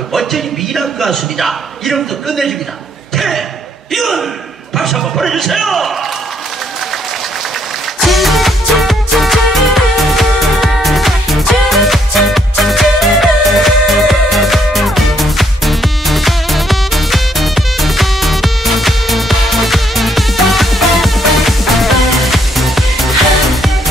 아주 멋쟁이 미남 가수입니다. 이름도 끝내줍니다. 태윤! 박수 한번 보내주세요!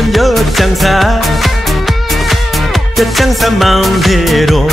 당신은 엿장사 엿장사 마음대로.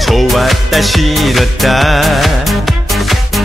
좋았다 싫었다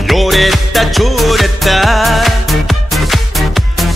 요랬다 저랬다.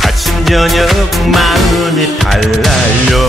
아침 저녁 마음이 달라요.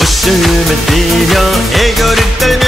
웃음을 띠며 애교를 떨며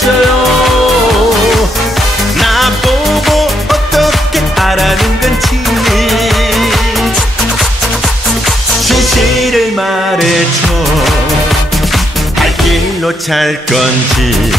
달라져요. 나보고 어떻게 알아는 건지. 진실을 말해줘. 할 길로 찰 건지.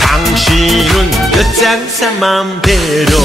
당신은 엿장사 맘대로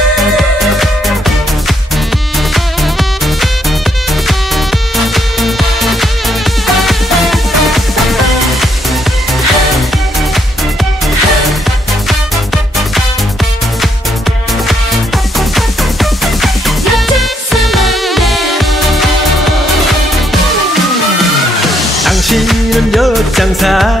당신은 엿장사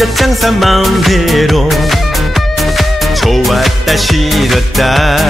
엿장사 마음대로 좋았다 싫었다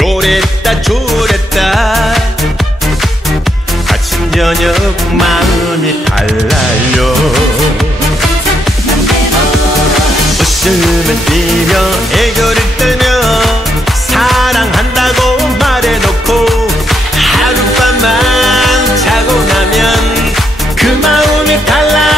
요랬다 저랬다. 아침 저녁 마음이 달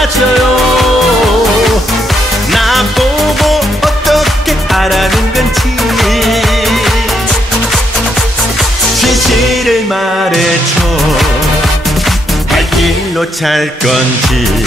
달라져요. 나보고 어떻게 알아는 건지. 진실을 말해줘. 할 길로 찰 건지.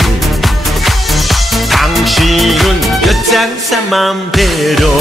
당신은 엿장사 맘대로.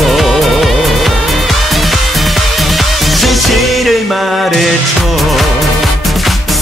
진실을 말해줘.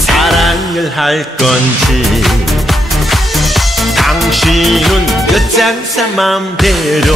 사랑을 할 건지 당신은 엿장사 맘대로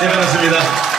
네, 반갑습니다.